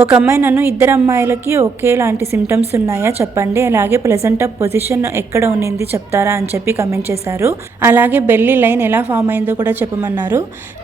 ఒక అమ్మాయి నన్ను ఇద్దరు అమ్మాయిలకి ఒకేలాంటి సిమ్టమ్స్ ఉన్నాయా చెప్పండి. అలాగే ప్లెజెంట్ అప్ పొజిషన్ ఎక్కడ ఉన్నింది చెప్తారా అని చెప్పి కమెంట్ చేశారు. అలాగే బెల్లి లైన్ ఎలా ఫామ్ అయిందో కూడా చెప్పమన్నారు.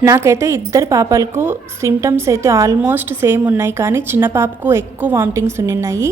నాకైతే ఇద్దరు పాపలకు సిమ్టమ్స్ అయితే ఆల్మోస్ట్ సేమ్ ఉన్నాయి కానీ చిన్న పాపకు ఎక్కువ వామిటింగ్స్ ఉన్నాయి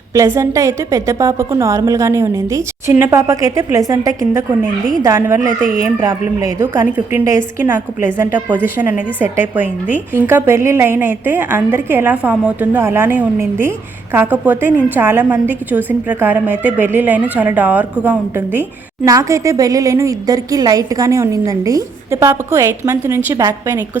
ప్లెజెంట్ అయితే పెద్ద పాపకు నార్మల్గానే ఉన్నింది. చిన్న పాపకైతే ప్లెజెంట్ కిందకు ఉన్నింది దానివల్ల అయితే ఏం ప్రాబ్లం లేదు. కానీ ఫిఫ్టీన్ డేస్కి నాకు ప్లెజెంట్ పొజిషన్ అనేది సెట్ అయిపోయింది. ఇంకా పెళ్ళి లైన్ అయితే అందరికీ ఎలా ఫామ్ అవుతుందో అలానే ఉన్నింది. కాకపోతే నేను చాలా మందికి చూసిన ప్రకారం అయితే బెల్లి లైన్ చాలా డార్క్గా ఉంటుంది. నాకైతే బెల్లి లైన్ ఇద్దరికి లైట్గానే ఉన్నిందండి. పెద్ద పాపకు ఎయిత్ మంత్ నుంచి బ్యాక్ పెయిన్ ఎక్కువ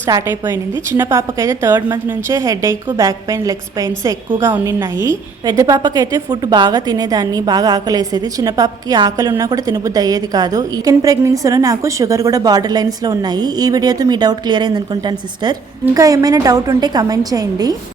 స్టార్ట్ అయిపోయింది చిన్న పాపకైతే థర్డ్ మంత్ నుంచే headache back pain legs pains ఎక్కువగా ఉన్నిన్నాయి పెద్ద పాపకైతే ఫుడ్ బాగా తినేదాన్ని బాగా ఆకలేసేది. చిన్న పాపకి ఆకలి ఉన్నా కూడా తినబుద్ధి అయ్యేది కాదు. ఈకెన్ ప్రెగ్నెన్సీలో నాకు షుగర్ కూడా బార్డర్ లైన్స్లో ఉన్నాయి. ఈ వీడియోతో మీ డౌట్ క్లియర్ అయింది అనుకుంటాను సిస్టర్. ఇంకా ఏమైనా డౌట్ ఉంటే కమెంట్ చేయండి.